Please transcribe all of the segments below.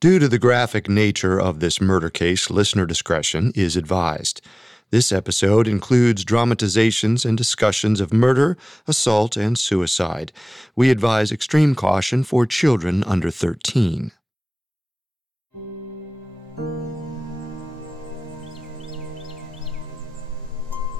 Due to the graphic nature of this murder case, listener discretion is advised. This episode includes dramatizations and discussions of murder, assault, and suicide. We advise extreme caution for children under 13.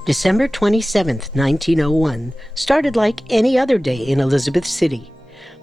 December 27th, 1901, started like any other day in Elizabeth City.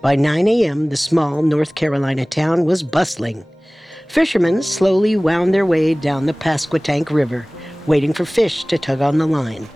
By 9 a.m., the small North Carolina town was bustling. Fishermen slowly wound their way down the Pasquotank River, waiting for fish to tug on the line.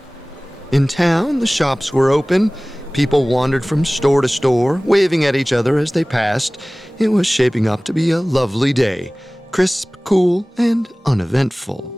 In town, the shops were open. People wandered from store to store, waving at each other as they passed. It was shaping up to be a lovely day crisp, cool, and uneventful.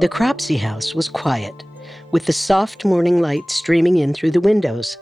The Cropsey house was quiet, with the soft morning light streaming in through the windows.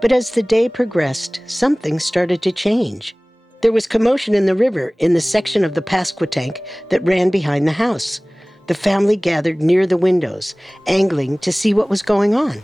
But as the day progressed, something started to change. There was commotion in the river in the section of the Pasquotank that ran behind the house. The family gathered near the windows, angling to see what was going on.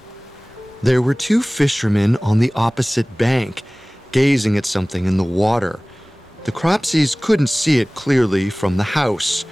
There were two fishermen on the opposite bank, gazing at something in the water. The Cropseys couldn't see it clearly from the house.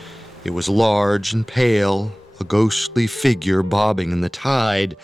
It was large and pale, a ghostly figure bobbing in the tide.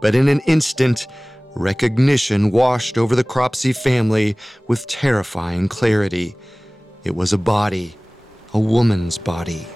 But in an instant, Recognition washed over the Cropsey family with terrifying clarity. It was a body, a woman's body.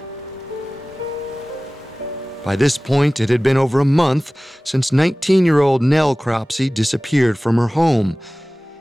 By this point, it had been over a month since 19 year old Nell Cropsey disappeared from her home.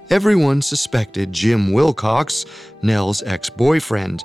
Everyone suspected Jim Wilcox, Nell's ex boyfriend.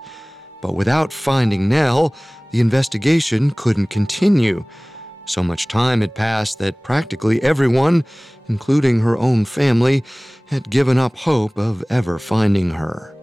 But without finding Nell, the investigation couldn't continue. So much time had passed that practically everyone, including her own family, had given up hope of ever finding her.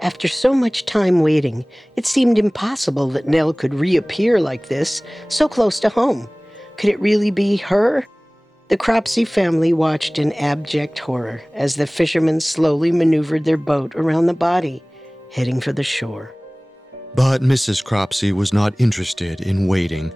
After so much time waiting, it seemed impossible that Nell could reappear like this, so close to home. Could it really be her? The Cropsey family watched in abject horror as the fishermen slowly maneuvered their boat around the body, heading for the shore. But Mrs. Cropsey was not interested in waiting.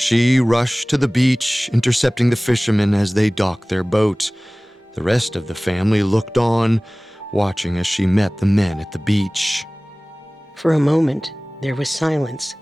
She rushed to the beach, intercepting the fishermen as they docked their boat. The rest of the family looked on, watching as she met the men at the beach. For a moment, there was silence.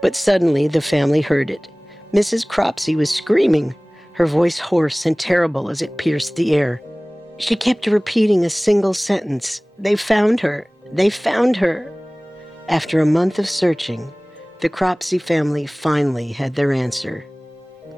But suddenly the family heard it. Mrs. Cropsey was screaming, her voice hoarse and terrible as it pierced the air. She kept repeating a single sentence They found her! They found her! After a month of searching, the Cropsey family finally had their answer.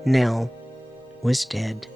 Nell was dead.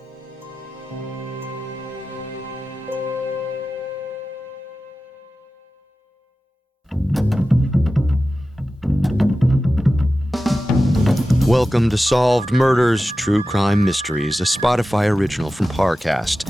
Welcome to Solved Murders True Crime Mysteries, a Spotify original from Parcast.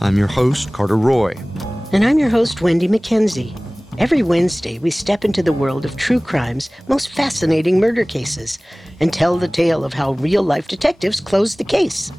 I'm your host, Carter Roy. And I'm your host, Wendy McKenzie. Every Wednesday, we step into the world of true crime's most fascinating murder cases and tell the tale of how real life detectives close the case.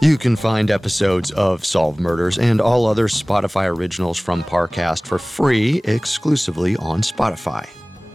You can find episodes of Solve Murders and all other Spotify originals from Parcast for free exclusively on Spotify.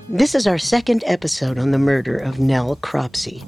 This is our second episode on the murder of Nell Cropsey.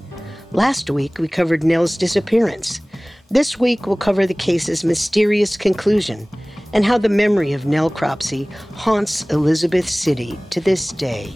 Last week, we covered Nell's disappearance. This week, we'll cover the case's mysterious conclusion and how the memory of Nell Cropsey haunts Elizabeth City to this day.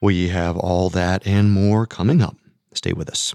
We have all that and more coming up. Stay with us.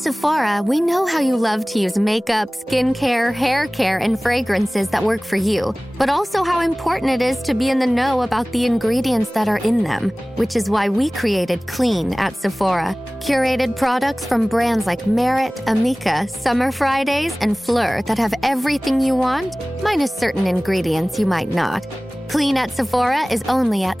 Sephora, we know how you love to use makeup, skincare, hair care, and fragrances that work for you, but also how important it is to be in the know about the ingredients that are in them, which is why we created Clean at Sephora. Curated products from brands like Merit, Amika, Summer Fridays, and Fleur that have everything you want, minus certain ingredients you might not. Clean at Sephora is only at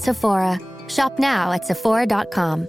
Sephora. Shop now at Sephora.com.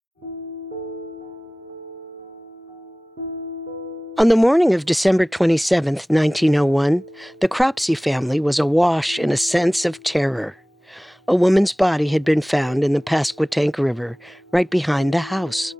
On the morning of December 27, 1901, the Cropsey family was awash in a sense of terror. A woman's body had been found in the Pasquotank River right behind the house.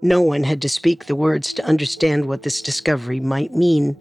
No one had to speak the words to understand what this discovery might mean.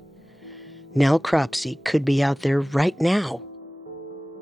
Nell Cropsey could be out there right now.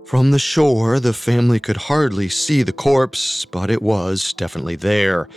From the shore, the family could hardly see the corpse, but it was definitely there.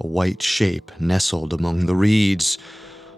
A white shape nestled among the reeds.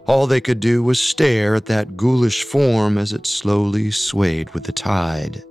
All they could do was stare at that ghoulish form as it slowly swayed with the tide.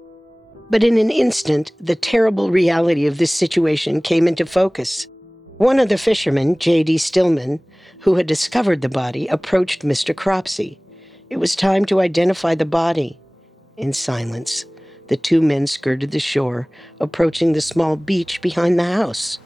But in an instant, the terrible reality of this situation came into focus. One of the fishermen, J.D. Stillman, who had discovered the body, approached Mr. Cropsey. It was time to identify the body. In silence, the two men skirted the shore, approaching the small beach behind the house.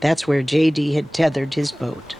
That's where J.D. had tethered his boat.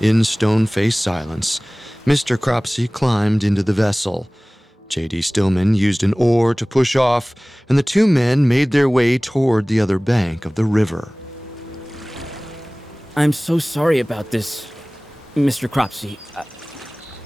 In stone faced silence, Mr. Cropsey climbed into the vessel. J.D. Stillman used an oar to push off, and the two men made their way toward the other bank of the river. I'm so sorry about this, Mr. Cropsey. Uh,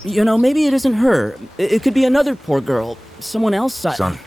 you know, maybe it isn't her. It could be another poor girl. Someone else. I... Son,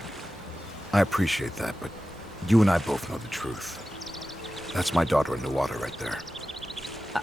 I appreciate that, but you and I both know the truth. That's my daughter in the water right there.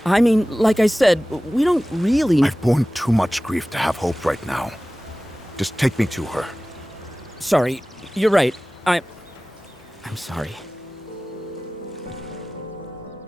I mean, like I said, we don't really. I've borne too much grief to have hope right now. Just take me to her. Sorry, you're right. I. I'm sorry.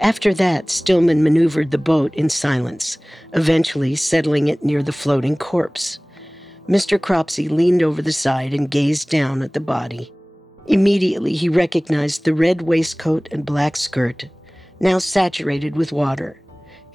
After that, Stillman maneuvered the boat in silence, eventually settling it near the floating corpse. Mr. Cropsey leaned over the side and gazed down at the body. Immediately, he recognized the red waistcoat and black skirt, now saturated with water.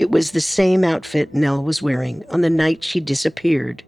It was the same outfit Nell was wearing on the night she disappeared.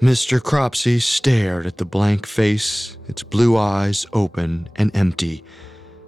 Mr. Cropsey stared at the blank face, its blue eyes open and empty.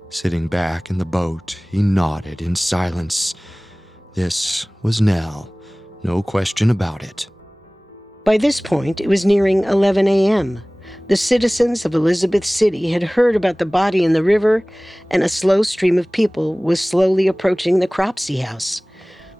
Sitting back in the boat, he nodded in silence. This was Nell, no question about it. By this point, it was nearing 11 a.m. The citizens of Elizabeth City had heard about the body in the river, and a slow stream of people was slowly approaching the Cropsey house.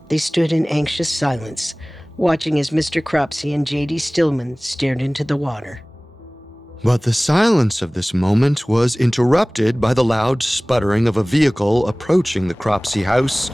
They stood in anxious silence, watching as Mr. Cropsey and J.D. Stillman stared into the water. But the silence of this moment was interrupted by the loud sputtering of a vehicle approaching the Cropsey house.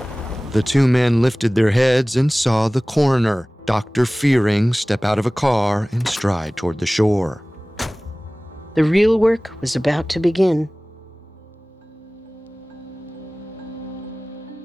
The two men lifted their heads and saw the coroner, Dr. Fearing, step out of a car and stride toward the shore. The real work was about to begin.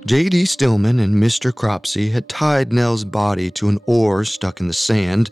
J.D. Stillman and Mr. Cropsey had tied Nell's body to an oar stuck in the sand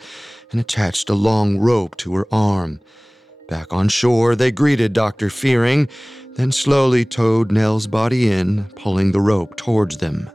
and attached a long rope to her arm. Back on shore, they greeted Dr. Fearing, then slowly towed Nell's body in, pulling the rope towards them.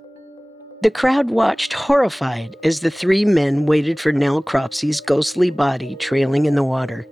The crowd watched horrified as the three men waited for Nell Cropsey's ghostly body trailing in the water.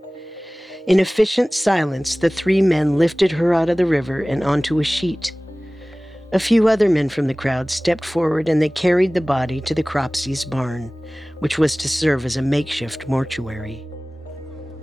In efficient silence, the three men lifted her out of the river and onto a sheet. A few other men from the crowd stepped forward and they carried the body to the Cropsey's barn, which was to serve as a makeshift mortuary.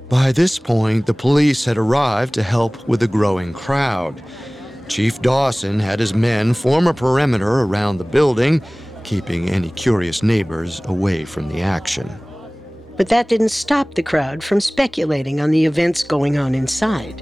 By this point, the police had arrived to help with the growing crowd. Chief Dawson had his men form a perimeter around the building, keeping any curious neighbors away from the action. But that didn't stop the crowd from speculating on the events going on inside.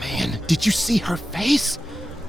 Man, did you see her face?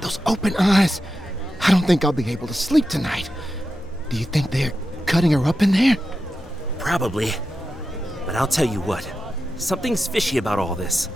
Those open eyes. I don't think I'll be able to sleep tonight. Do you think they're cutting her up in there? Probably. But I'll tell you what, something's fishy about all this.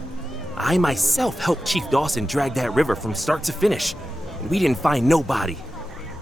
I myself helped Chief Dawson drag that river from start to finish, and we didn't find nobody.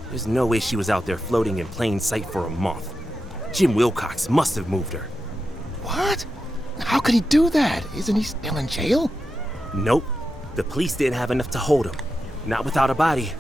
There's no way she was out there floating in plain sight for a month. Jim Wilcox must have moved her. What? How could he do that? Isn't he still in jail? Nope. The police didn't have enough to hold him. Not without a body.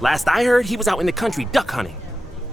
Last I heard, he was out in the country duck hunting.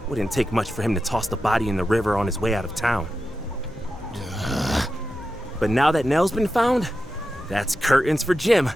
Wouldn't take much for him to toss the body in the river on his way out of town. But now that Nell's been found, that's curtains for Jim.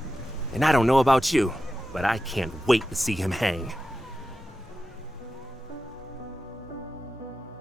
And I don't know about you, but I can't wait to see him hang.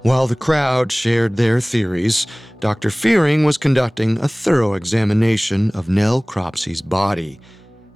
While the crowd shared their theories, Dr. Fearing was conducting a thorough examination of Nell Cropsey's body.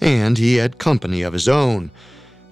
And he had company of his own.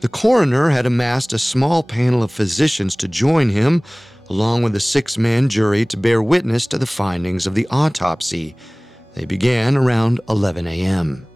The coroner had amassed a small panel of physicians to join him, along with a six man jury to bear witness to the findings of the autopsy. They began around 11 a.m.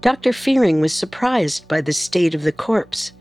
Dr. Fearing was surprised by the state of the corpse.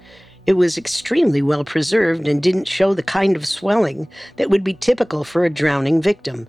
It was extremely well preserved and didn't show the kind of swelling that would be typical for a drowning victim.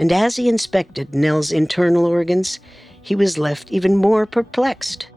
And as he inspected Nell's internal organs, he was left even more perplexed.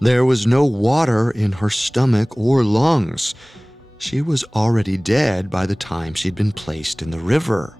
There was no water in her stomach or lungs. She was already dead by the time she'd been placed in the river.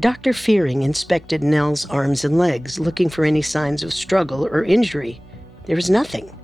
Dr. Fearing inspected Nell's arms and legs, looking for any signs of struggle or injury. There was nothing.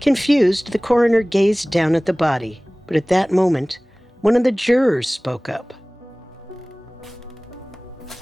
Confused, the coroner gazed down at the body, but at that moment, one of the jurors spoke up.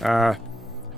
Uh,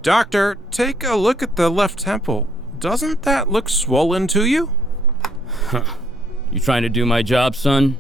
doctor, take a look at the left temple. Doesn't that look swollen to you? Huh. You trying to do my job, son?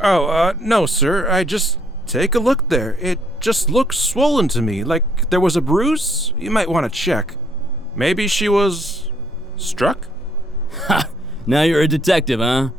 Oh, uh, no, sir. I just take a look there. It just looks swollen to me, like there was a bruise. You might want to check. Maybe she was struck? Ha! Now you're a detective, huh?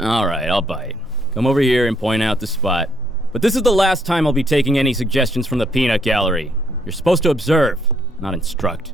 All right, I'll bite. Come over here and point out the spot. But this is the last time I'll be taking any suggestions from the peanut gallery. You're supposed to observe, not instruct.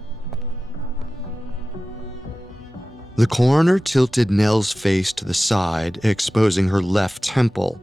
The coroner tilted Nell's face to the side, exposing her left temple.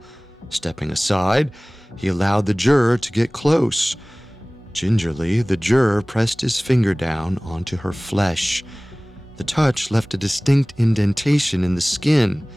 Stepping aside, he allowed the juror to get close. Gingerly, the juror pressed his finger down onto her flesh. The touch left a distinct indentation in the skin.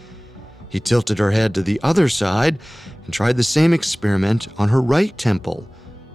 He tilted her head to the other side and tried the same experiment on her right temple.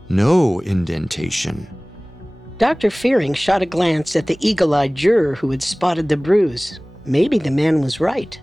No indentation. Dr. Fearing shot a glance at the eagle eyed juror who had spotted the bruise. Maybe the man was right.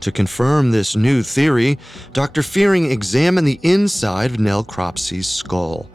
To confirm this new theory, Dr. Fearing examined the inside of Nell Cropsey's skull.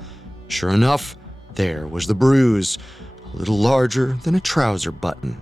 Sure enough, there was the bruise, a little larger than a trouser button.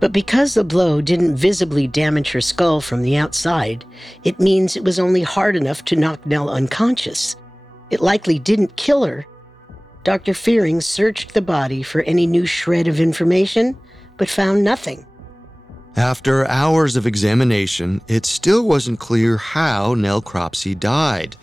But because the blow didn't visibly damage her skull from the outside, it means it was only hard enough to knock Nell unconscious. It likely didn't kill her. Dr. Fearing searched the body for any new shred of information, but found nothing. After hours of examination, it still wasn't clear how Nell Cropsey died.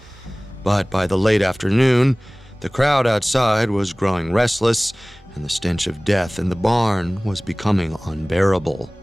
But by the late afternoon, the crowd outside was growing restless, and the stench of death in the barn was becoming unbearable.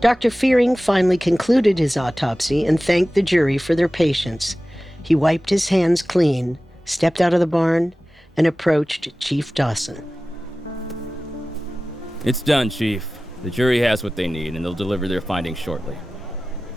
Dr. Fearing finally concluded his autopsy and thanked the jury for their patience. He wiped his hands clean, stepped out of the barn, and approached Chief Dawson. It's done, Chief. The jury has what they need, and they'll deliver their findings shortly.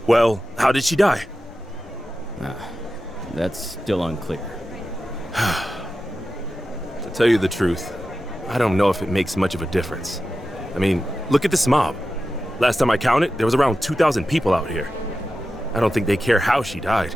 Well, how did she die? Ah, that's still unclear. To tell you the truth, I don't know if it makes much of a difference. I mean, look at this mob. Last time I counted, there was around 2,000 people out here. I don't think they care how she died.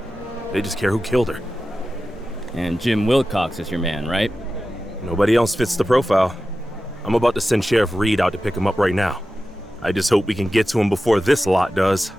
They just care who killed her. And Jim Wilcox is your man, right? Nobody else fits the profile. I'm about to send Sheriff Reed out to pick him up right now. I just hope we can get to him before this lot does.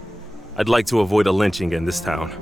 I'd like to avoid a lynching in this town.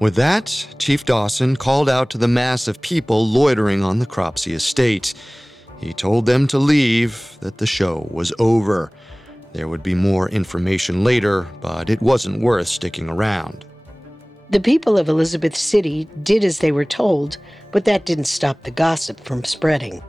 With that, Chief Dawson called out to the mass of people loitering on the Cropsey estate. He told them to leave, that the show was over. There would be more information later, but it wasn't worth sticking around. The people of Elizabeth City did as they were told, but that didn't stop the gossip from spreading.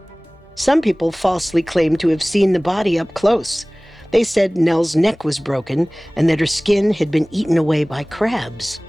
Some people falsely claimed to have seen the body up close. They said Nell's neck was broken and that her skin had been eaten away by crabs.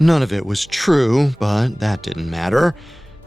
None of it was true, but that didn't matter.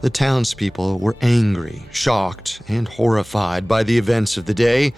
The townspeople were angry, shocked, and horrified by the events of the day,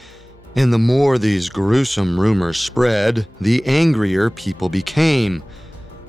and the more these gruesome rumors spread, the angrier people became.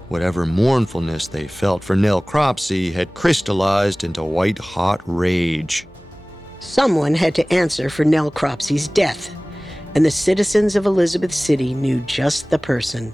Whatever mournfulness they felt for Nell Cropsey had crystallized into white hot rage. Someone had to answer for Nell Cropsey's death, and the citizens of Elizabeth City knew just the person.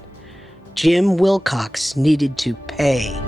Jim Wilcox needed to pay.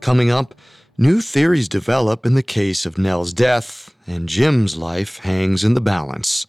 Coming up, new theories develop in the case of Nell's death, and Jim's life hangs in the balance.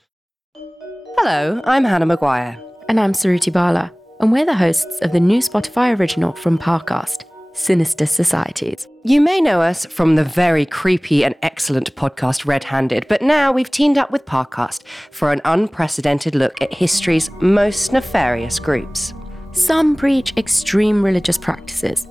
Hello, I'm Hannah Maguire. And I'm Suruthi Bala, and we're the hosts of the new Spotify original from Parcast, Sinister Societies. You may know us from the very creepy and excellent podcast Red Handed, but now we've teamed up with Parcast for an unprecedented look at history's most nefarious groups. Some preach extreme religious practices,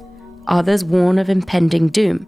others warn of impending doom,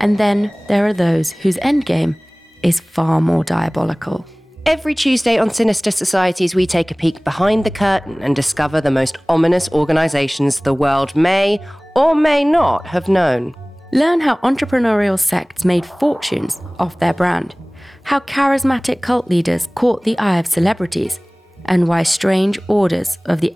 and then there are those whose endgame is far more diabolical. Every Tuesday on Sinister Societies, we take a peek behind the curtain and discover the most ominous organizations the world may or may not have known. Learn how entrepreneurial sects made fortunes off their brand, how charismatic cult leaders caught the eye of celebrities, and why strange orders of the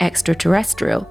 extraterrestrial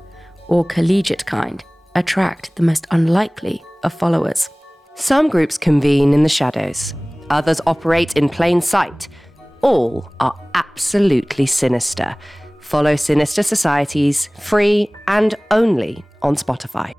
or collegiate kind attract the most unlikely of followers. Some groups convene in the shadows, others operate in plain sight all are absolutely sinister. Follow Sinister Societies free and only on Spotify.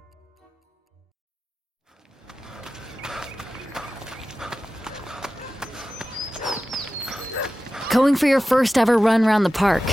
Going for your first ever run around the park.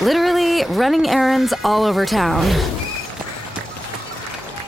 Literally running errands all over town.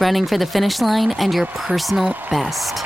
Running for the finish line and your personal best.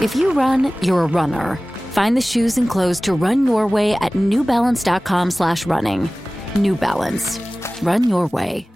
If you run, you're a runner. Find the shoes and clothes to run your way at newbalance.com slash running. New Balance. Run your way.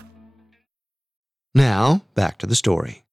Now, back to the story.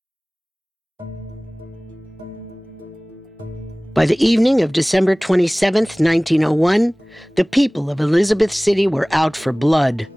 By the evening of December 27th, 1901, the people of Elizabeth City were out for blood.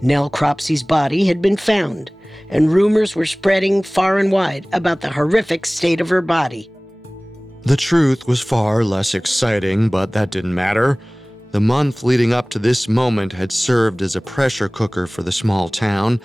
Nell Cropsey's body had been found, and rumors were spreading far and wide about the horrific state of her body. The truth was far less exciting, but that didn't matter. The month leading up to this moment had served as a pressure cooker for the small town.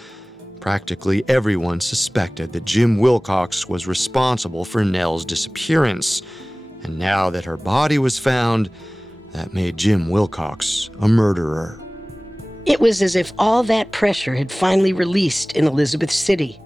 Practically everyone suspected that Jim Wilcox was responsible for Nell's disappearance. And now that her body was found, that made Jim Wilcox a murderer. It was as if all that pressure had finally released in Elizabeth City.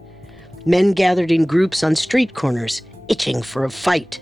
Men gathered in groups on street corners, itching for a fight.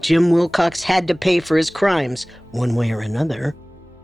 Jim Wilcox had to pay for his crimes, one way or another.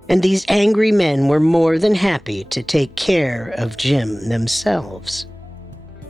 And these angry men were more than happy to take care of Jim themselves.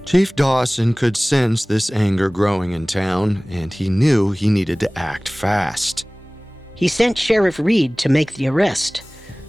Chief Dawson could sense this anger growing in town, and he knew he needed to act fast. He sent Sheriff Reed to make the arrest.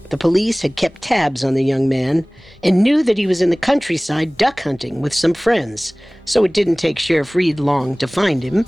The police had kept tabs on the young man and knew that he was in the countryside duck hunting with some friends, so it didn't take Sheriff Reed long to find him.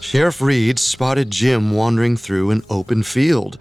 Sheriff Reed spotted Jim wandering through an open field,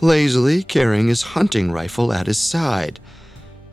lazily carrying his hunting rifle at his side.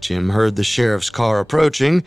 Jim heard the sheriff's car approaching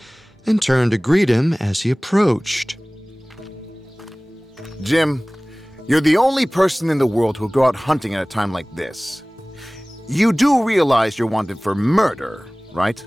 and turned to greet him as he approached. Jim, you're the only person in the world who'll go out hunting at a time like this. You do realize you're wanted for murder, right?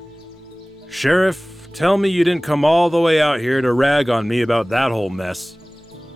Sheriff, tell me you didn't come all the way out here to rag on me about that whole mess.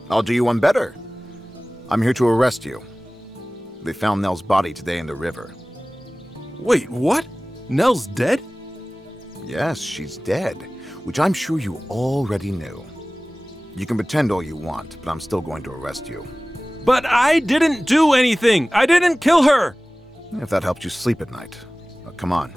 I'll do you one better. I'm here to arrest you. They found Nell's body today in the river. Wait, what? Nell's dead? Yes, she's dead, which I'm sure you already knew. You can pretend all you want, but I'm still going to arrest you. But I didn't do anything! I didn't kill her! If that helps you sleep at night. Now, come on,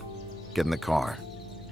get in the car.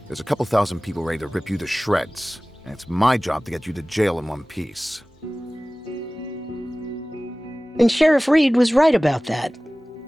There's a couple thousand people ready to rip you to shreds, and it's my job to get you to jail in one piece. And Sheriff Reed was right about that.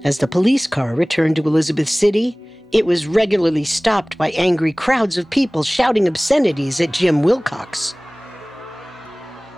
As the police car returned to Elizabeth City, it was regularly stopped by angry crowds of people shouting obscenities at Jim Wilcox.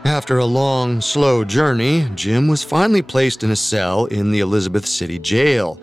After a long, slow journey, Jim was finally placed in a cell in the Elizabeth City jail.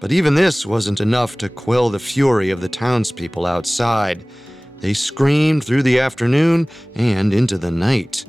But even this wasn't enough to quell the fury of the townspeople outside. They screamed through the afternoon and into the night.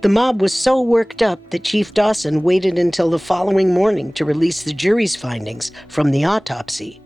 The mob was so worked up that Chief Dawson waited until the following morning to release the jury's findings from the autopsy.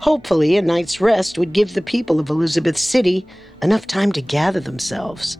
Hopefully, a night's rest would give the people of Elizabeth City enough time to gather themselves.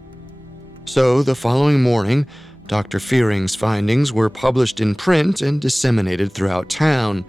So, the following morning, Dr. Fearing's findings were published in print and disseminated throughout town.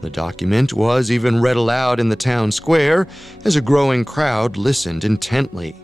The document was even read aloud in the town square as a growing crowd listened intently.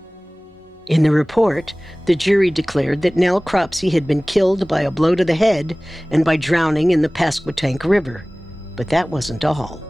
In the report, the jury declared that Nell Cropsey had been killed by a blow to the head and by drowning in the Pasquotank River. But that wasn't all.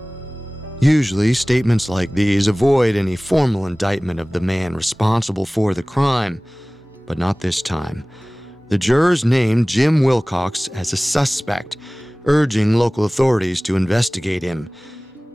Usually, statements like these avoid any formal indictment of the man responsible for the crime, but not this time. The jurors named Jim Wilcox as a suspect, urging local authorities to investigate him.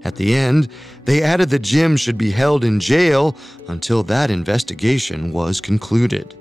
At the end, they added that Jim should be held in jail until that investigation was concluded.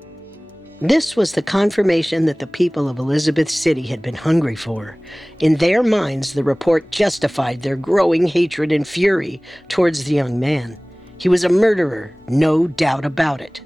This was the confirmation that the people of Elizabeth City had been hungry for. In their minds, the report justified their growing hatred and fury towards the young man. He was a murderer, no doubt about it.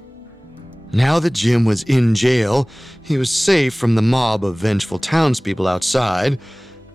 Now that Jim was in jail, he was safe from the mob of vengeful townspeople outside.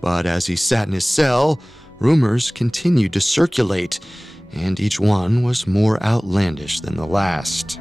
But as he sat in his cell, rumors continued to circulate, and each one was more outlandish than the last.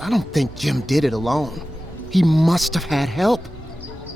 I don't think Jim did it alone. He must have had help.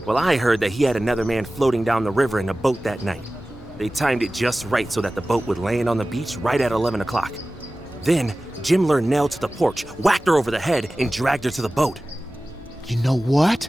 Well, I heard that he had another man floating down the river in a boat that night. They timed it just right so that the boat would land on the beach right at 11 o'clock. Then, Jim lured Nell to the porch, whacked her over the head, and dragged her to the boat. You know what?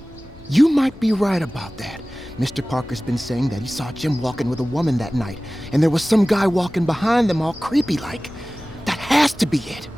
You might be right about that. Mr. Parker's been saying that he saw Jim walking with a woman that night, and there was some guy walking behind them all creepy like. That has to be it.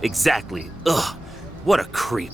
Exactly. Ugh. What a creep.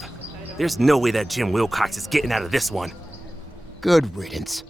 There's no way that Jim Wilcox is getting out of this one. Good riddance.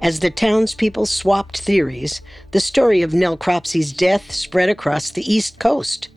As the townspeople swapped theories, the story of Nell Cropsey's death spread across the East Coast.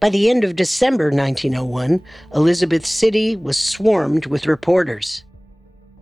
By the end of December 1901, Elizabeth City was swarmed with reporters.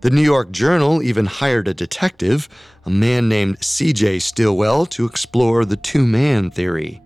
The New York Journal even hired a detective, a man named C.J. Stillwell, to explore the two man theory.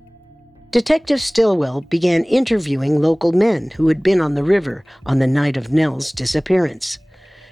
Detective Stillwell began interviewing local men who had been on the river on the night of Nell's disappearance.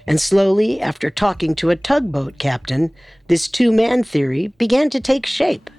And slowly, after talking to a tugboat captain, this two man theory began to take shape.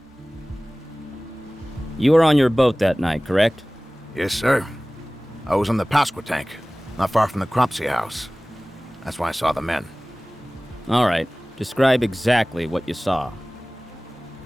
You were on your boat that night, correct? Yes, sir. I was on the Pasquotank, not far from the Cropsey house. That's why I saw the men. All right. Describe exactly what you saw.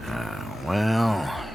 Uh, well,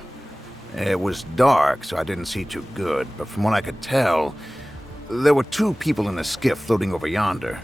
it was dark, so I didn't see too good, but from what I could tell, there were two people in a skiff floating over yonder.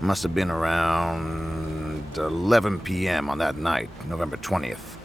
Must have been around 11 p.m. on that night, November 20th.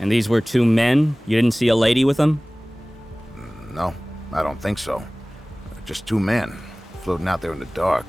And these were two men? You didn't see a lady with them? No, I don't think so. Just two men, floating out there in the dark.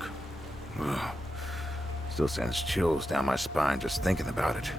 Still sends chills down my spine just thinking about it.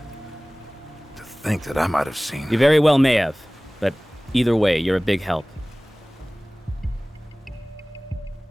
To think that I might have seen. You very well may have, but either way, you're a big help.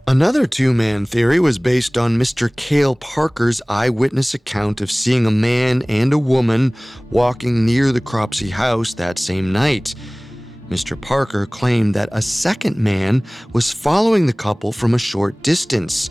Another two man theory was based on Mr. Cale Parker's eyewitness account of seeing a man and a woman walking near the Cropsey house that same night. Mr. Parker claimed that a second man was following the couple from a short distance.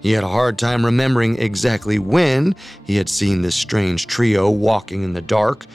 He had a hard time remembering exactly when he had seen this strange trio walking in the dark,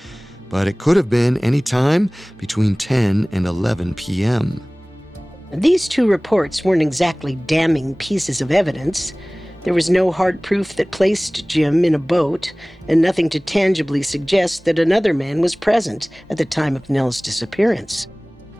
but it could have been any time between 10 and 11 p.m. These two reports weren't exactly damning pieces of evidence. There was no hard proof that placed Jim in a boat, and nothing to tangibly suggest that another man was present at the time of Nell's disappearance.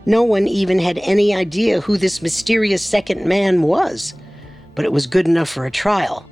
No one even had any idea who this mysterious second man was, but it was good enough for a trial.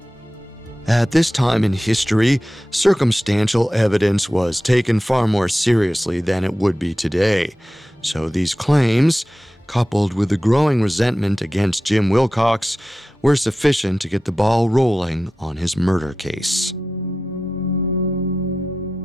At this time in history, circumstantial evidence was taken far more seriously than it would be today. So these claims, coupled with the growing resentment against Jim Wilcox, were sufficient to get the ball rolling on his murder case.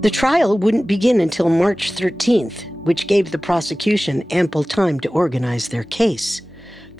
The trial wouldn't begin until March 13th, which gave the prosecution ample time to organize their case.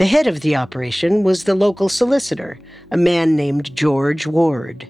The head of the operation was the local solicitor, a man named George Ward.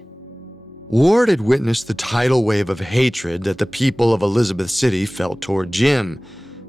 Ward had witnessed the tidal wave of hatred that the people of Elizabeth City felt toward Jim.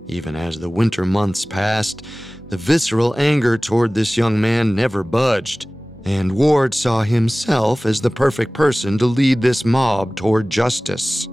Even as the winter months passed, the visceral anger toward this young man never budged, and Ward saw himself as the perfect person to lead this mob toward justice.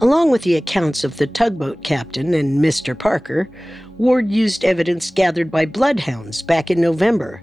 Along with the accounts of the tugboat captain and Mr. Parker, Ward used evidence gathered by bloodhounds back in November,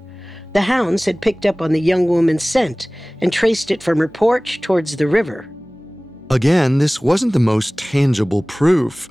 The hounds had picked up on the young woman's scent and traced it from her porch towards the river. Again, this wasn't the most tangible proof.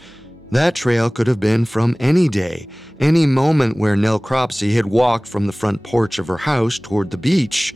That trail could have been from any day, any moment where Nell Cropsey had walked from the front porch of her house toward the beach.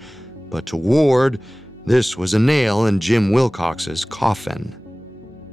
But to Ward, this was a nail in Jim Wilcox's coffin.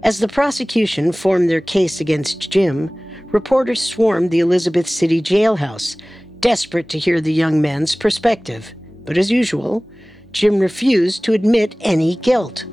As the prosecution formed their case against Jim, reporters swarmed the Elizabeth City jailhouse, desperate to hear the young man's perspective. But as usual, Jim refused to admit any guilt.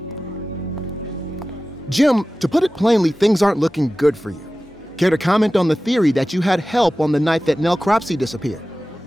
Jim, to put it plainly, things aren't looking good for you. Care to comment on the theory that you had help on the night that Nell Cropsey disappeared?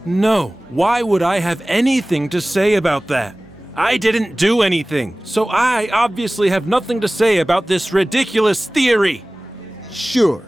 No. Why would I have anything to say about that? I didn't do anything, so I obviously have nothing to say about this ridiculous theory. Sure,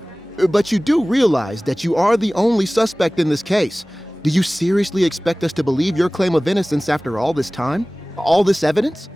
but you do realize that you are the only suspect in this case. Do you seriously expect us to believe your claim of innocence after all this time? All this evidence?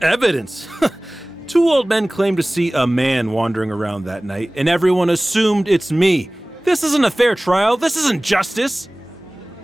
Evidence? Two old men claim to see a man wandering around that night, and everyone assumed it's me. This isn't a fair trial. This isn't justice.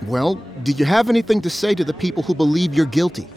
Well, do you have anything to say to the people who believe you're guilty?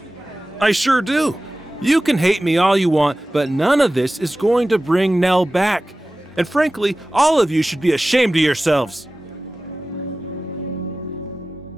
I sure do. You can hate me all you want, but none of this is going to bring Nell back. And frankly, all of you should be ashamed of yourselves.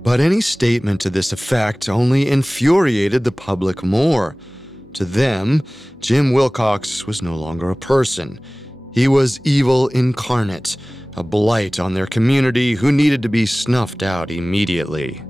But any statement to this effect only infuriated the public more. To them, Jim Wilcox was no longer a person. He was evil incarnate, a blight on their community who needed to be snuffed out immediately.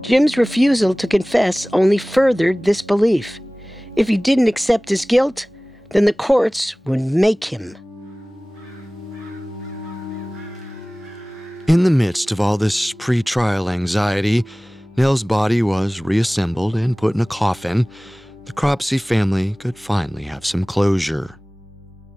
Jim's refusal to confess only furthered this belief. If he didn't accept his guilt, then the courts would make him. In the midst of all this pre trial anxiety, Nell's body was reassembled and put in a coffin. The Cropsey family could finally have some closure.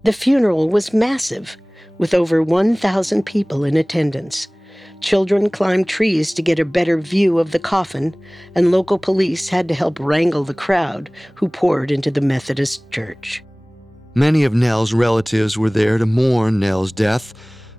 The funeral was massive, with over 1,000 people in attendance. Children climbed trees to get a better view of the coffin, and local police had to help wrangle the crowd who poured into the Methodist church. Many of Nell's relatives were there to mourn Nell's death,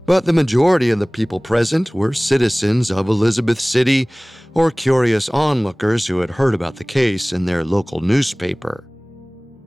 but the majority of the people present were citizens of Elizabeth City or curious onlookers who had heard about the case in their local newspaper.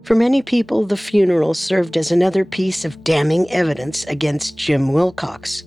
For many people, the funeral served as another piece of damning evidence against Jim Wilcox.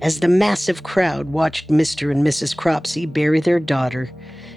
As the massive crowd watched Mr. and Mrs. Cropsey bury their daughter,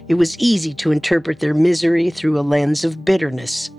it was easy to interpret their misery through a lens of bitterness.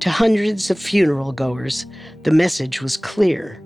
To hundreds of funeral goers, the message was clear.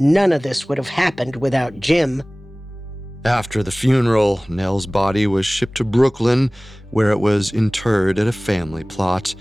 None of this would have happened without Jim. After the funeral, Nell's body was shipped to Brooklyn, where it was interred at a family plot.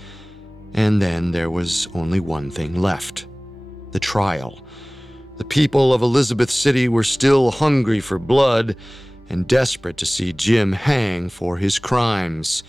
And then there was only one thing left the trial. The people of Elizabeth City were still hungry for blood and desperate to see Jim hang for his crimes.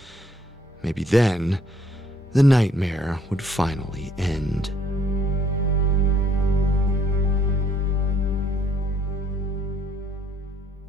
Maybe then, the nightmare would finally end.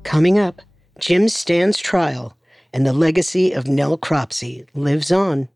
Coming up, Jim stands trial, and the legacy of Nell Cropsey lives on.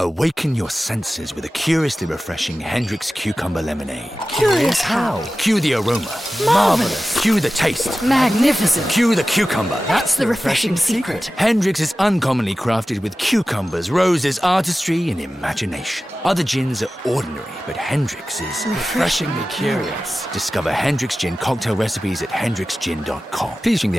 Awaken your senses with a curiously refreshing Hendrick's Cucumber Lemonade. Curious how? Cue the aroma. Marvelous. Cue the taste. Magnificent. Cue the cucumber. That's the refreshing secret. Hendrick's is uncommonly crafted with cucumbers, roses, artistry, and imagination. Other gins are ordinary, but Hendrick's is Refreshingly curious. Discover Hendrick's Gin cocktail recipes at hendricksgin.com. Please drink the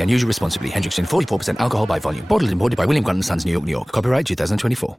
unusual responsibly. Hendrick's Gin, 44% alcohol by volume. Bottled and imported by William Grant & Sons, New York, New York. Copyright 2024.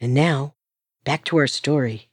And now, back to our story.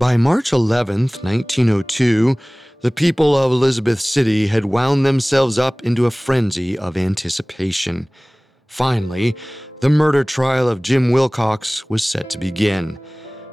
By March 11th, 1902, the people of Elizabeth City had wound themselves up into a frenzy of anticipation. Finally, the murder trial of Jim Wilcox was set to begin.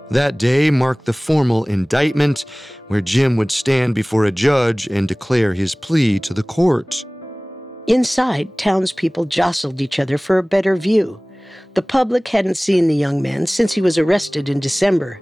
That day marked the formal indictment, where Jim would stand before a judge and declare his plea to the court. Inside, townspeople jostled each other for a better view. The public hadn't seen the young man since he was arrested in December.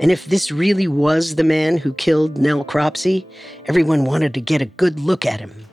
And if this really was the man who killed Nell Cropsey, everyone wanted to get a good look at him.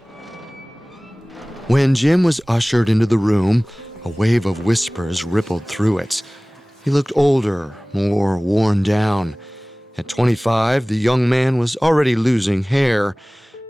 When Jim was ushered into the room, a wave of whispers rippled through it. He looked older, more worn down. At 25, the young man was already losing hair.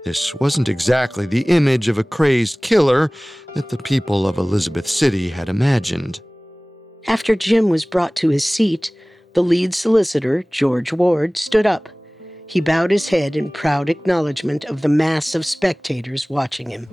This wasn't exactly the image of a crazed killer that the people of Elizabeth City had imagined. After Jim was brought to his seat, the lead solicitor, George Ward, stood up. He bowed his head in proud acknowledgement of the mass of spectators watching him.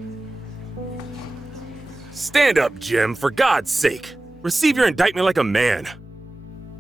Stand up, Jim, for God's sake. Receive your indictment like a man.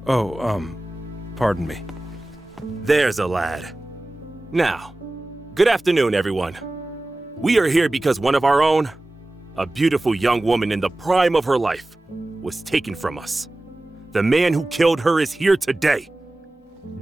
Oh, um, pardon me. There's a lad. Now, good afternoon, everyone. We are here because one of our own, a beautiful young woman in the prime of her life, was taken from us. The man who killed her is here today.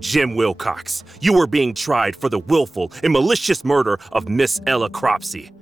Jim Wilcox, you are being tried for the willful and malicious murder of Miss Ella Cropsey,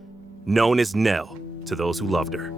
known as Nell to those who loved her.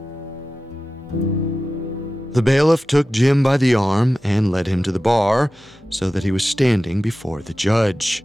The bailiff took Jim by the arm and led him to the bar so that he was standing before the judge.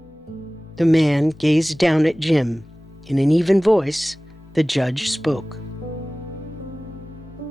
The man gazed down at Jim. In an even voice, the judge spoke.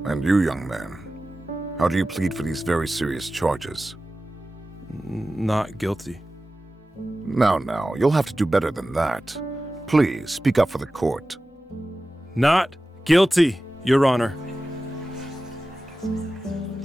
And you, young man, how do you plead for these very serious charges? Not guilty. Now, now, you'll have to do better than that. Please speak up for the court. Not guilty, Your Honor.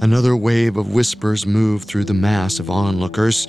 Another wave of whispers moved through the mass of onlookers.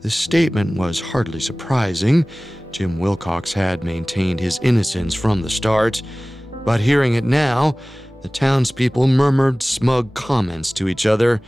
This statement was hardly surprising. Jim Wilcox had maintained his innocence from the start. But hearing it now, the townspeople murmured smug comments to each other.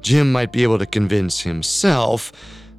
Jim might be able to convince himself,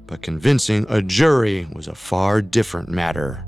but convincing a jury was a far different matter.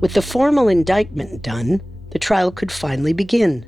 With the formal indictment done, the trial could finally begin.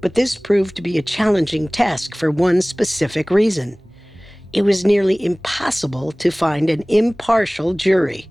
But this proved to be a challenging task for one specific reason. It was nearly impossible to find an impartial jury.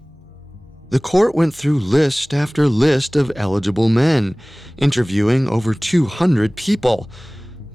The court went through list after list of eligible men, interviewing over 200 people.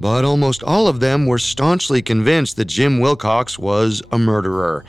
But almost all of them were staunchly convinced that Jim Wilcox was a murderer.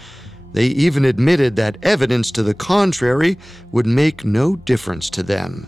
They even admitted that evidence to the contrary would make no difference to them.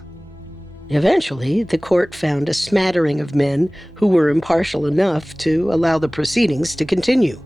Eventually, the court found a smattering of men who were impartial enough to allow the proceedings to continue.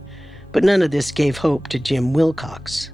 But none of this gave hope to Jim Wilcox.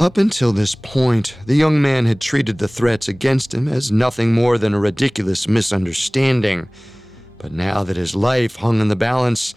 Up until this point, the young man had treated the threats against him as nothing more than a ridiculous misunderstanding. But now that his life hung in the balance,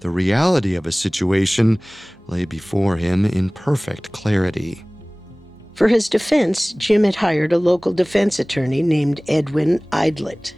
the reality of his situation lay before him in perfect clarity. For his defense, Jim had hired a local defense attorney named Edwin Aydlett.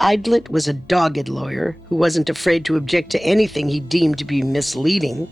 Aydlett was a dogged lawyer who wasn't afraid to object to anything he deemed to be misleading.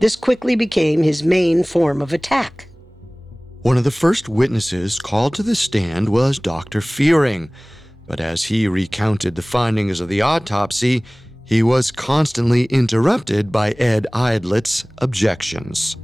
This quickly became his main form of attack. One of the first witnesses called to the stand was Dr. Fearing, but as he recounted the findings of the autopsy, he was constantly interrupted by Ed Aydlett's objections.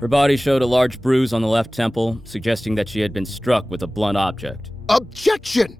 Her body showed a large bruise on the left temple, suggesting that she had been struck with a blunt object. Objection!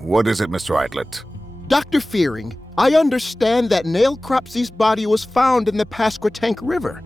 what is it, Mr. Aydlett? Dr. Fearing, I understand that Nell Cropsey's body was found in the Pasquotank River.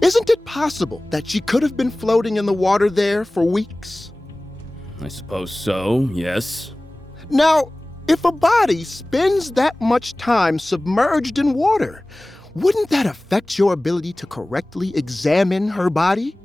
Isn't it possible that she could have been floating in the water there for weeks? I suppose so, yes. Now, if a body spends that much time submerged in water, wouldn't that affect your ability to correctly examine her body?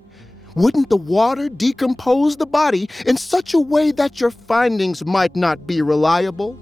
Wouldn't the water decompose the body in such a way that your findings might not be reliable?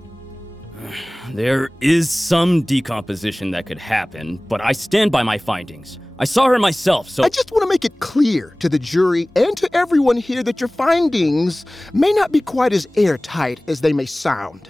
There is some decomposition that could happen, but I stand by my findings. I saw her myself, so. I just want to make it clear to the jury and to everyone here that your findings may not be quite as airtight as they may sound.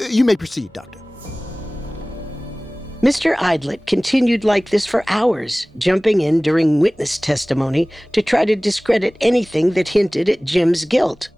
Uh, you may proceed, Doctor. Mr. Aydlett continued like this for hours, jumping in during witness testimony to try to discredit anything that hinted at Jim's guilt.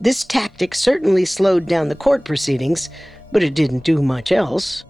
This tactic certainly slowed down the court proceedings, but it didn't do much else.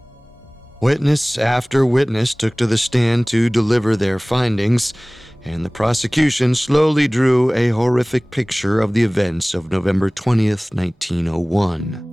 Witness after witness took to the stand to deliver their findings, and the prosecution slowly drew a horrific picture of the events of November 20th, 1901.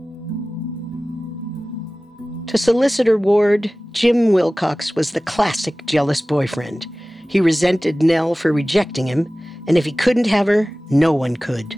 To Solicitor Ward, Jim Wilcox was the classic jealous boyfriend. He resented Nell for rejecting him, and if he couldn't have her, no one could.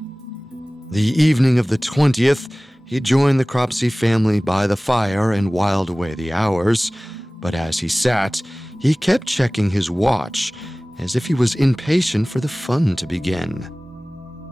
The evening of the 20th, he joined the Cropsey family by the fire and whiled away the hours. But as he sat, he kept checking his watch, as if he was impatient for the fun to begin.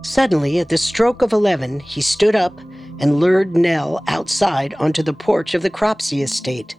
Suddenly, at the stroke of 11, he stood up and lured Nell outside onto the porch of the Cropsey estate.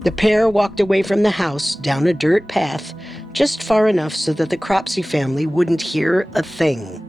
The pair walked away from the house down a dirt path, just far enough so that the Cropsey family wouldn't hear a thing.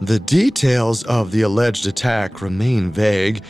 The details of the alleged attack remain vague,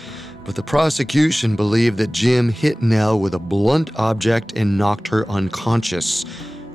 but the prosecution believed that Jim hit Nell with a blunt object and knocked her unconscious.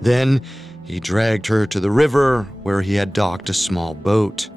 Then he dragged her to the river where he had docked a small boat.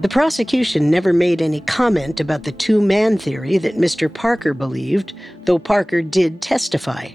The prosecution never made any comment about the two man theory that Mr. Parker believed, though Parker did testify.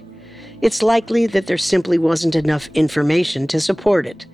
It's likely that there simply wasn't enough information to support it.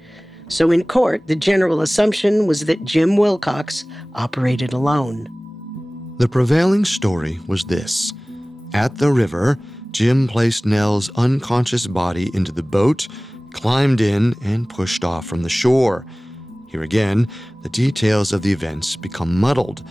So in court, the general assumption was that Jim Wilcox operated alone. The prevailing story was this At the river, Jim placed Nell's unconscious body into the boat, climbed in, and pushed off from the shore. Here again, the details of the events become muddled.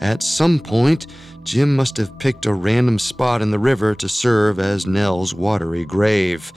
At some point, Jim must have picked a random spot in the river to serve as Nell's watery grave.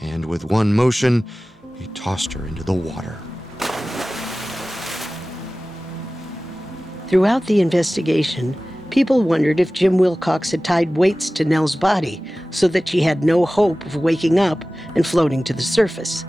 And with one motion, he tossed her into the water. Throughout the investigation, people wondered if Jim Wilcox had tied weights to Nell's body so that she had no hope of waking up and floating to the surface.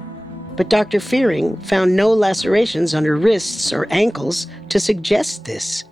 But Dr. Fearing found no lacerations on her wrists or ankles to suggest this.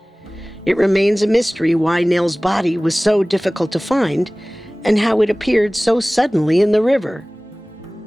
It remains a mystery why Nell's body was so difficult to find and how it appeared so suddenly in the river.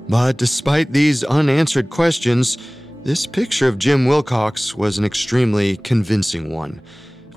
But despite these unanswered questions, this picture of Jim Wilcox was an extremely convincing one.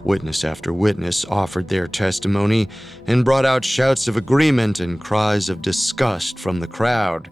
Witness after witness offered their testimony and brought out shouts of agreement and cries of disgust from the crowd.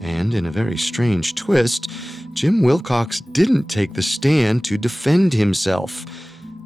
And in a very strange twist, Jim Wilcox didn't take the stand to defend himself.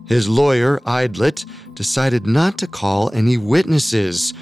His lawyer, Aydlett, decided not to call any witnesses.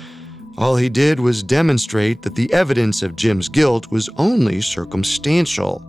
All he did was demonstrate that the evidence of Jim's guilt was only circumstantial.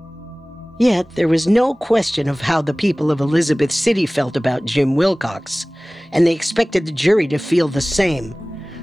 Yet there was no question of how the people of Elizabeth City felt about Jim Wilcox, and they expected the jury to feel the same.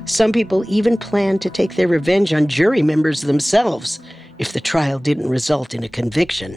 Some people even planned to take their revenge on jury members themselves if the trial didn't result in a conviction.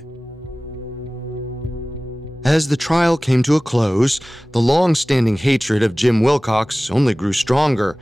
As the trial came to a close, the long standing hatred of Jim Wilcox only grew stronger.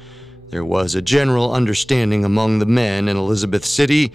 There was a general understanding among the men in Elizabeth City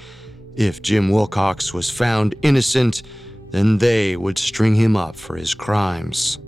if Jim Wilcox was found innocent, then they would string him up for his crimes.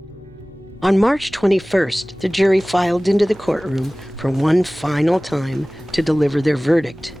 On March 21st, the jury filed into the courtroom for one final time to deliver their verdict.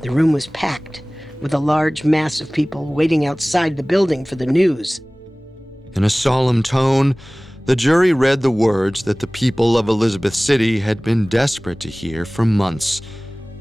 The room was packed, with a large mass of people waiting outside the building for the news. In a solemn tone, the jury read the words that the people of Elizabeth City had been desperate to hear for months.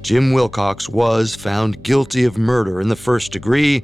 Jim Wilcox was found guilty of murder in the first degree,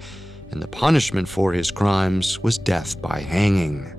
and the punishment for his crimes was death by hanging.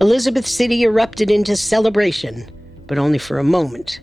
Elizabeth City erupted into celebration, but only for a moment.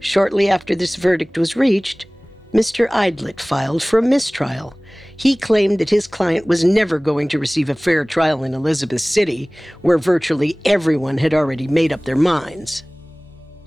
Shortly after this verdict was reached, Mr. Aydlett filed for a mistrial. He claimed that his client was never going to receive a fair trial in Elizabeth City, where virtually everyone had already made up their minds.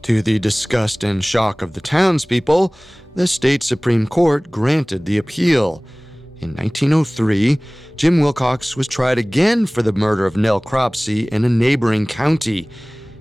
To the disgust and shock of the townspeople, the state Supreme Court granted the appeal. In 1903, Jim Wilcox was tried again for the murder of Nell Cropsey in a neighboring county.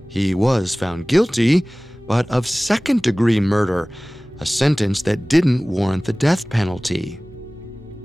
He was found guilty, but of second degree murder, a sentence that didn't warrant the death penalty.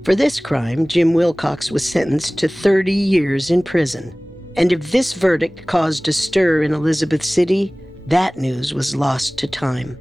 For this crime, Jim Wilcox was sentenced to 30 years in prison. And if this verdict caused a stir in Elizabeth City, that news was lost to time.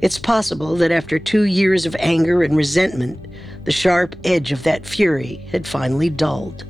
It's possible that after two years of anger and resentment, the sharp edge of that fury had finally dulled.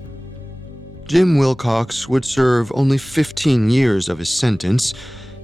Jim Wilcox would serve only 15 years of his sentence.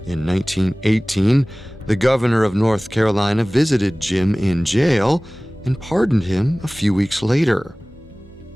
In 1918, the governor of North Carolina visited Jim in jail and pardoned him a few weeks later.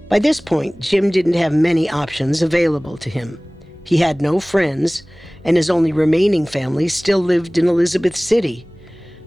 By this point, Jim didn't have many options available to him. He had no friends, and his only remaining family still lived in Elizabeth City.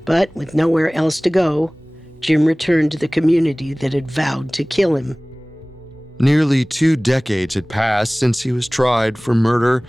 But with nowhere else to go, Jim returned to the community that had vowed to kill him. Nearly two decades had passed since he was tried for murder,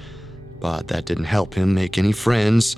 but that didn't help him make any friends.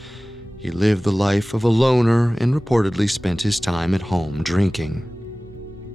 He lived the life of a loner and reportedly spent his time at home drinking.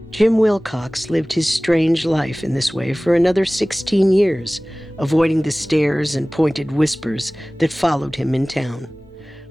Jim Wilcox lived his strange life in this way for another 16 years, avoiding the stares and pointed whispers that followed him in town.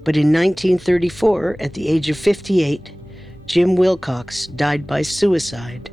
But in 1934, at the age of 58, Jim Wilcox died by suicide.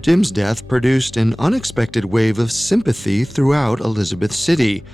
Jim's death produced an unexpected wave of sympathy throughout Elizabeth City.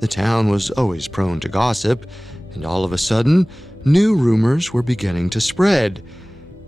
The town was always prone to gossip, and all of a sudden, new rumors were beginning to spread.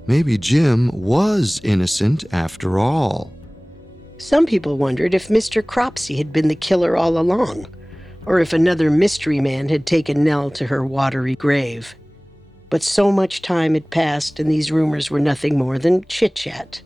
Maybe Jim was innocent after all. Some people wondered if Mr. Cropsey had been the killer all along, or if another mystery man had taken Nell to her watery grave. But so much time had passed, and these rumors were nothing more than chit chat.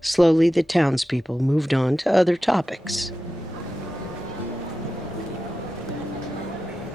Slowly, the townspeople moved on to other topics.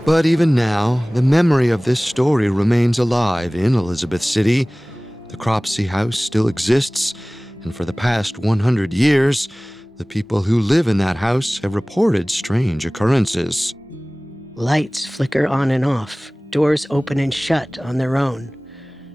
But even now, the memory of this story remains alive in Elizabeth City. The Cropsey House still exists, and for the past 100 years, the people who live in that house have reported strange occurrences. Lights flicker on and off, doors open and shut on their own.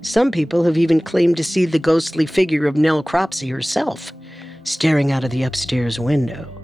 Some people have even claimed to see the ghostly figure of Nell Cropsey herself, staring out of the upstairs window.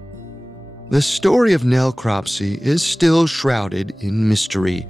The story of Nell Cropsey is still shrouded in mystery.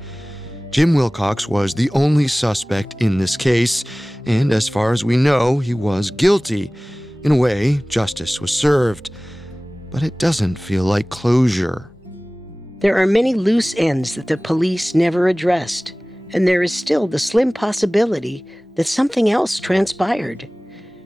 Jim Wilcox was the only suspect in this case, and as far as we know, he was guilty. In a way, justice was served. But it doesn't feel like closure. There are many loose ends that the police never addressed, and there is still the slim possibility that something else transpired.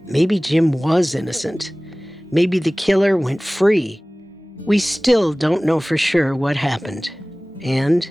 Maybe Jim was innocent. Maybe the killer went free. We still don't know for sure what happened, and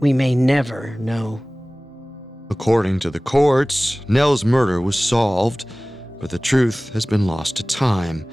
we may never know. According to the courts, Nell's murder was solved, but the truth has been lost to time.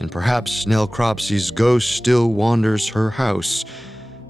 And perhaps Nell Cropsey's ghost still wanders her house,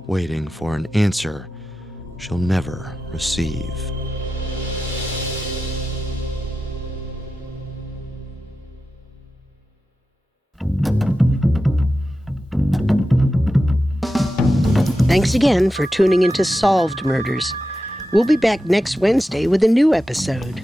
waiting for an answer she'll never receive. Thanks again for tuning into Solved Murders. We'll be back next Wednesday with a new episode.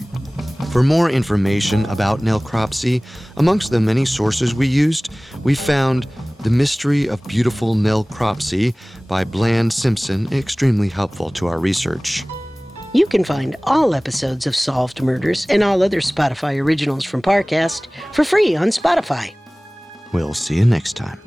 For more information about Nell Cropsey, amongst the many sources we used, we found The Mystery of Beautiful Nell Cropsey by Bland Simpson extremely helpful to our research. You can find all episodes of Solved Murders and all other Spotify originals from Parcast for free on Spotify. We'll see you next time.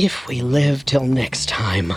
If we live till next time.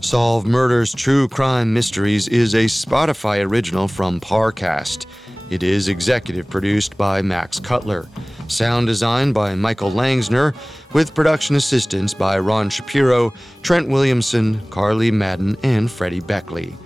Solve Murders True Crime Mysteries is a Spotify original from Parcast. It is executive produced by Max Cutler, sound design by Michael Langsner, with production assistance by Ron Shapiro, Trent Williamson, Carly Madden, and Freddie Beckley.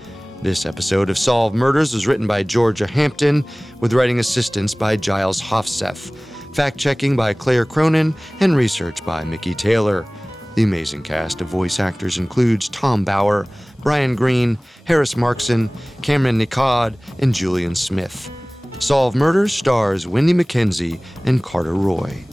This episode of Solve Murders was written by Georgia Hampton, with writing assistance by Giles Hofseth, fact checking by Claire Cronin, and research by Mickey Taylor. The amazing cast of voice actors includes Tom Bauer, Brian Green, Harris Markson, Cameron Nicod, and Julian Smith. Solve Murders stars Wendy McKenzie and Carter Roy.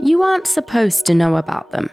You aren't supposed to know about them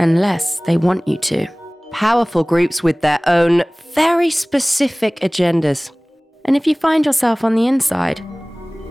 unless they want you to. Powerful groups with their own very specific agendas. And if you find yourself on the inside,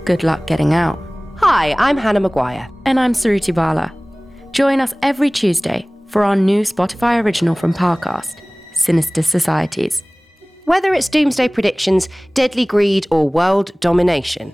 good luck getting out. Hi, I'm Hannah Maguire. And I'm Suruthi Bala. Join us every Tuesday for our new Spotify original from Parcast, Sinister Societies. Whether it's doomsday predictions, deadly greed, or world domination,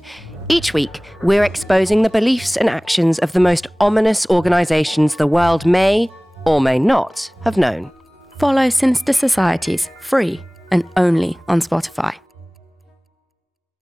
each week we're exposing the beliefs and actions of the most ominous organizations the world may or may not have known. Follow Sinister Societies free and only on Spotify.